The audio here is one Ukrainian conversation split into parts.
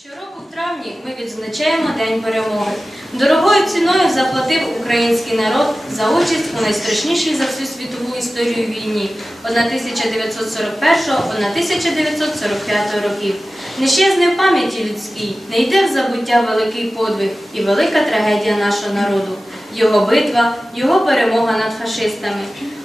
Щороку в травні ми відзначаємо День перемоги. Дорогою ціною заплатив український народ за участь у найстрашнішій за всю світову історію війні 1941-1945 років. Не щезне в пам'яті людській, не йде в забуття великий подвиг і велика трагедія нашого народу. Його битва, його перемога над фашистами.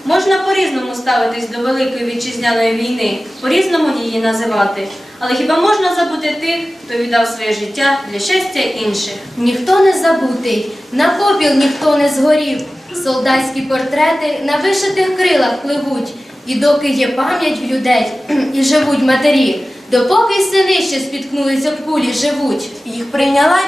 Можна по-різному ставитись до Великої вітчизняної війни, по-різному її називати. Але хіба можна забути тих, хто віддав своє життя для щастя інших? Ніхто не забутий, на попіл ніхто не згорів. Солдатські портрети на вишитих крилах пливуть. І доки є пам'ять в людей і живуть матері, допоки й сини ще спіткнулися об кулі живуть. Їх прийняла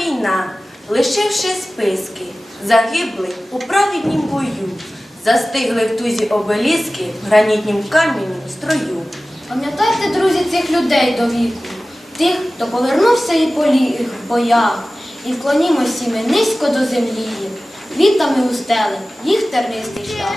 війна, лишивши списки, загибли у праведнім бою, застигли в тузі обеліски в гранітнім камені строю. Пам'ятайте, друзі, цих людей до віку, тих, хто повернувся і поліг в боях, і вклонімося ми низько до землі, квітами устели, їх тернистий шлях.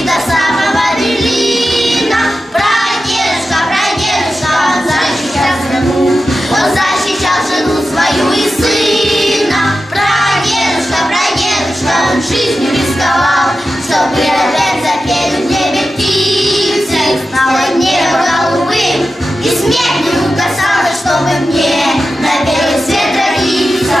Жизнью рисковал, Чтобы опять запели в небе птицы. Стало небо голубым, и смерть не угасала, Чтобы мне на белый свет родиться.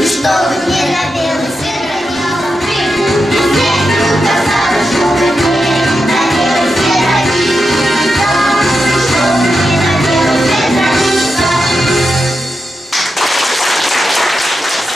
И чтобы мне на белый свет родиться. И смерть не угасала, чтобы мне на белый свет родиться. И чтобы мне на белый свет родиться.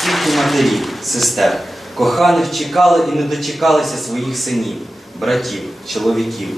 Скільки матерів, сестер, коханих чекали і не дочекалися своїх синів, братів, чоловіків.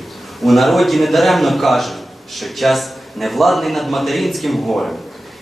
У народі недаремно кажуть, що час невладний над материнським горем.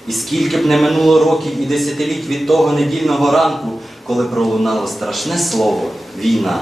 І скільки б не минуло років і десятиліть від того недільного ранку, коли пролунало страшне слово війна,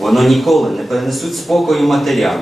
воно ніколи не принесуть спокою матерям,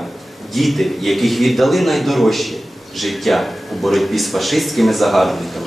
діти, яких віддали найдорожче життя у боротьбі з фашистськими загарбниками.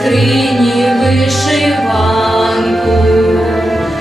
Скрині вишиванку,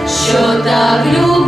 що так любив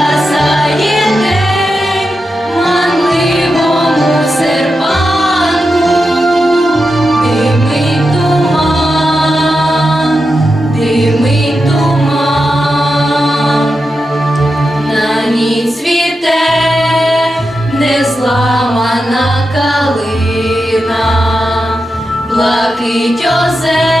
блакить озер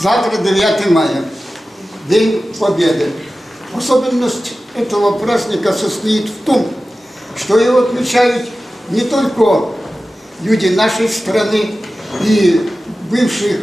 Завтра 9 мая, День Победы. Особенность этого праздника состоит в том, что его отмечают не только люди нашей страны и бывших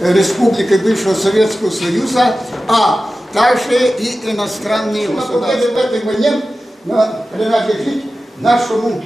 э, республик и бывшего Советского Союза, а также и иностранные государства. Победа в этой войне на- принадлежит нашему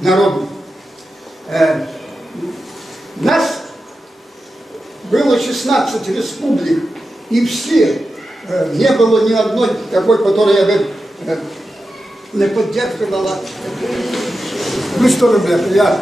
народу. Э, Нас было 16 республик, и все, э, не было ни одной такой, которая бы э, не поддерживала. Ну что, ребята, я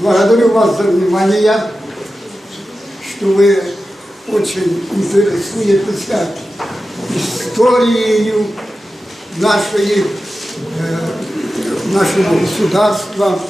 благодарю вас за внимание, что вы очень интересуетесь историей нашей, э, нашего государства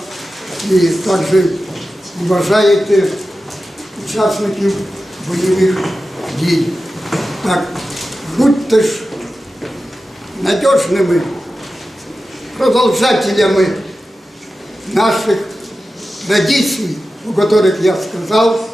и также уважаете участников боевых дій. Так, будьте ж надежными продолжателями наших традиций, о которых я сказал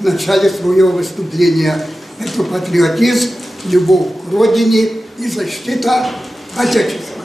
в начале своего выступления. Это патриотизм, любовь к родине и защита Отечества.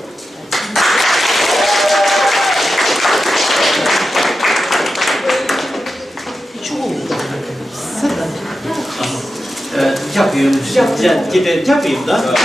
Дякую. Діти, дякую, так?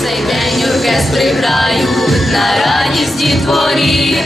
Цей день оркестри грають на радість дітворі,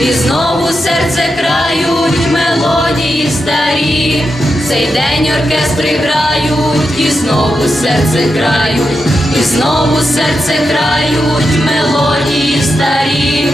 і знову серце крають мелодії старі. Цей день оркестри грають, і знову серце крають, і знову серце крають мелодії старі,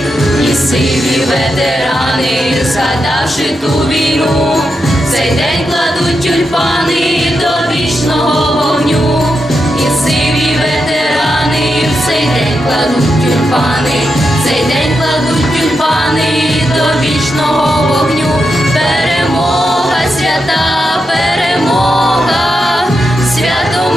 і сиві ветерани, згадавши ту війну, цей день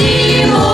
Сімо.